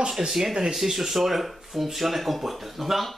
El siguiente ejercicio sobre funciones compuestas. Nos dan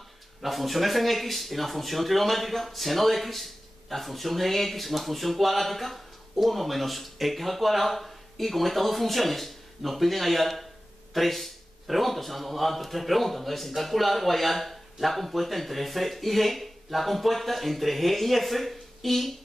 la función f en x, una función trigonométrica, seno de x, la función g en x, una función cuadrática, 1 menos x al cuadrado, y con estas dos funciones nos piden hallar tres preguntas, o sea, nos dan tres preguntas, nos dicen calcular o hallar la compuesta entre f y g, la compuesta entre g y f, y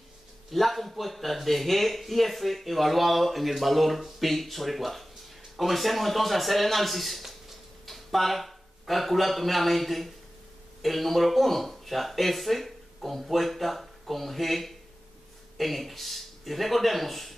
la compuesta de g y f evaluado en el valor pi sobre 4. Comencemos entonces a hacer el análisis para calcular primeramente el número 1, o sea, f compuesta con g en x. Y recordemos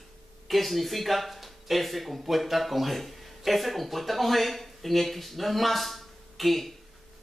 qué significa f compuesta con g. f compuesta con g en x no es más que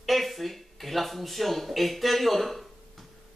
f, que es la función exterior,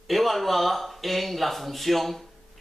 evaluada en la función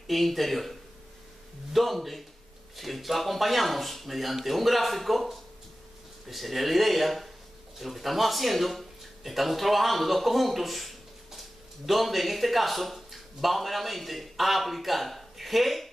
interior, donde si esto acompañamos mediante un gráfico, que sería la idea de lo que estamos haciendo, estamos trabajando dos conjuntos, donde en este caso vamos meramente a aplicar G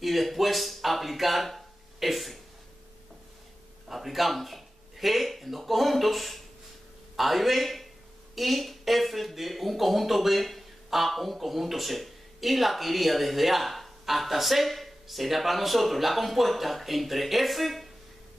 y después aplicar F. Aplicamos G en dos conjuntos, A y B, y F de un conjunto B a un conjunto C. Y la que iría desde A hasta C sería para nosotros la compuesta entre F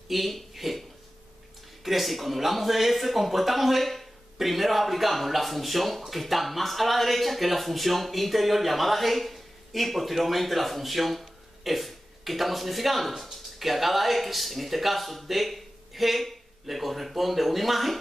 y G. Quiere decir, cuando hablamos de F compuesta con G, primero aplicamos la función que está más a la derecha, que es la función interior llamada G, y posteriormente la función F. ¿Qué estamos significando? Que a cada X, en este caso de G, le corresponde una imagen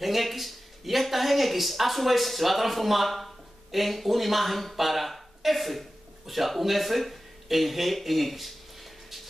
en X, y esta G en X a su vez se va a transformar en una imagen para F, o sea, un F en G en X.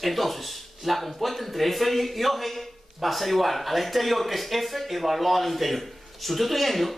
Entonces, la compuesta entre F y OG va a ser igual al exterior, que es F evaluado al interior. Sustituyendo,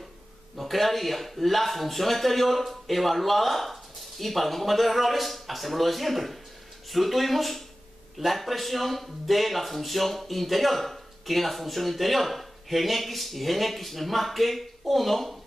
nos quedaría la función exterior evaluada y para no cometer errores, hacemos lo de siempre. Sustituimos la expresión de la función interior. que es la función interior? g en x y g en x no es más que 1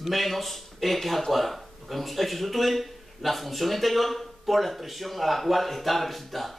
menos x al cuadrado. Lo que hemos hecho es sustituir la función interior por la expresión a la cual está representada.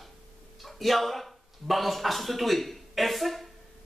Y ahora vamos a sustituir f,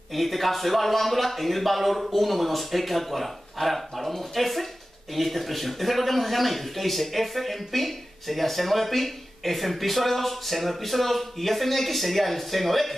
en este caso evaluándola en el valor 1 menos x al cuadrado. Ahora evaluamos f en esta expresión. Y recordemos sencillamente, usted dice f en pi sería seno de pi, f en pi sobre 2, seno de pi sobre 2, y f en x sería el seno de x.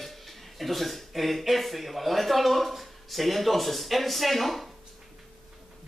Entonces, el f evaluado en este valor sería entonces el seno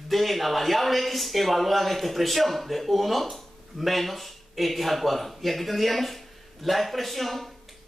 de la variable x evaluada en esta expresión, de 1 menos x al cuadrado. Y aquí tendríamos la expresión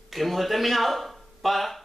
que hemos determinado para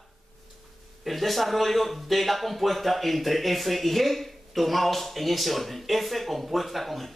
el desarrollo de la compuesta entre f y g tomados en ese orden. f compuesta con g.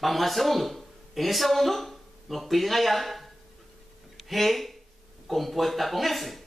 Vamos al segundo. En el segundo nos piden hallar g compuesta con f.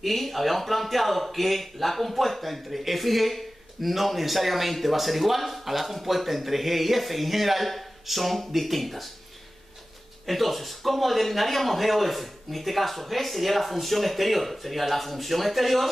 Y habíamos planteado que la compuesta entre f y g no necesariamente va a ser igual a la compuesta entre g y f. En general son distintas. Entonces, ¿cómo determinaríamos G o F? En este caso, G sería la función exterior. Sería la función exterior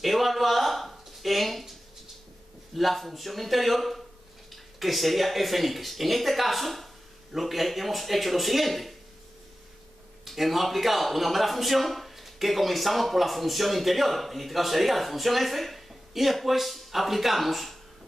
evaluada en la función interior, que sería f en x. En este caso, lo que hemos hecho es lo siguiente. Hemos aplicado una mera función que comenzamos por la función interior. En este caso sería la función f. Y después aplicamos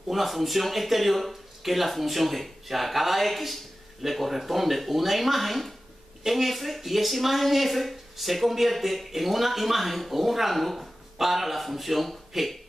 una función exterior, que es la función g. O sea, a cada x le corresponde una imagen en F y esa imagen en F se convierte en una imagen o un rango para la función G.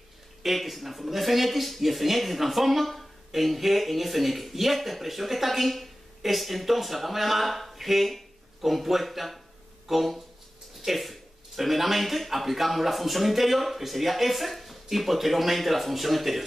X se transforma en F en X y F en X se transforma en G en F en X. Y esta expresión que está aquí es entonces, vamos a llamar G compuesta con F. Primeramente aplicamos la función interior, que sería F, y posteriormente la función exterior.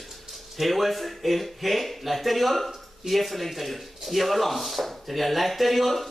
G o F es G, la exterior, y F la interior. Y evaluamos. Sería la exterior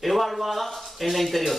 evaluada en la interior.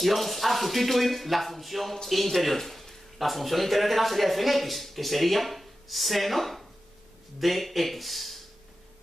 Y vamos a sustituir la función interior. La función interior de la sería f en x, que sería seno de x.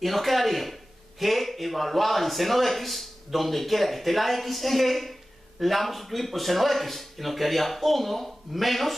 Y nos quedaría g evaluada en seno de x, donde quiera que esté la x en g, la vamos a sustituir por seno de x. Y nos quedaría 1 menos,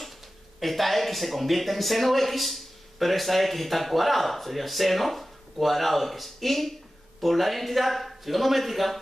esta x se convierte en seno x, pero esa x está al cuadrado, sería seno cuadrado x. Y por la identidad trigonométrica,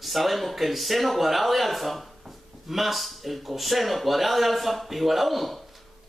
sabemos que el seno cuadrado de alfa más el coseno cuadrado de alfa es igual a 1.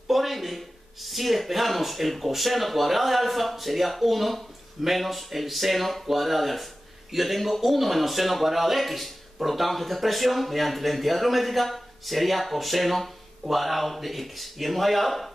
Por ende, si despejamos el coseno cuadrado de alfa, sería 1 menos el seno cuadrado de alfa. Y yo tengo 1 menos seno cuadrado de x. Por lo tanto, esta expresión, mediante la entidad geométrica, sería coseno cuadrado de x. Y hemos hallado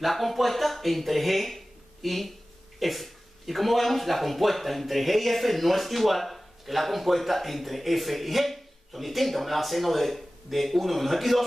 la compuesta entre g y f. Y como vemos, la compuesta entre g y f no es igual que la compuesta entre f y g. Son distintas. Una da seno de, de 1 menos x2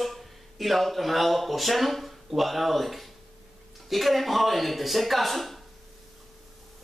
y la otra me ha dado coseno cuadrado de x. Y queremos ahora en el tercer caso,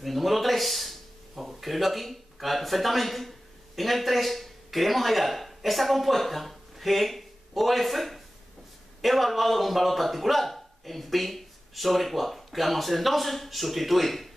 en el número 3, vamos a escribirlo aquí, cabe perfectamente, en el 3 queremos hallar esa compuesta G o F evaluado un valor particular, en pi sobre 4. ¿Qué vamos a hacer entonces? Sustituir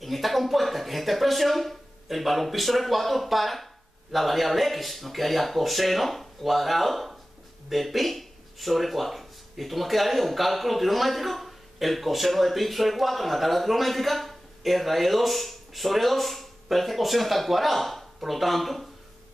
en esta compuesta, que es esta expresión, el valor pi sobre 4 para la variable x. Nos quedaría coseno cuadrado de pi sobre 4. Y esto nos quedaría un cálculo trigonométrico, el coseno de pi sobre 4 en la tabla trigonométrica es raíz de 2 sobre 2, pero este coseno está al cuadrado. Por lo tanto,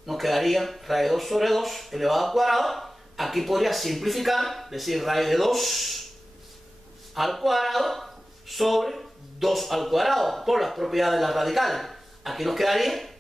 nos quedaría raíz de 2 sobre 2 elevado al cuadrado. Aquí podría simplificar, decir raíz de 2 al cuadrado sobre 2 al cuadrado por las propiedades de las radicales. Aquí nos quedaría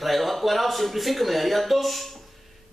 raíz de 2 al cuadrado, simplifico y me daría 2.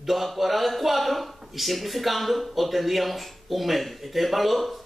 2 al cuadrado es 4 y simplificando obtendríamos un medio. Este es el valor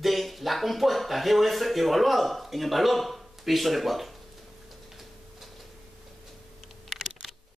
de la compuesta GOF evaluado en el valor pi sobre 4.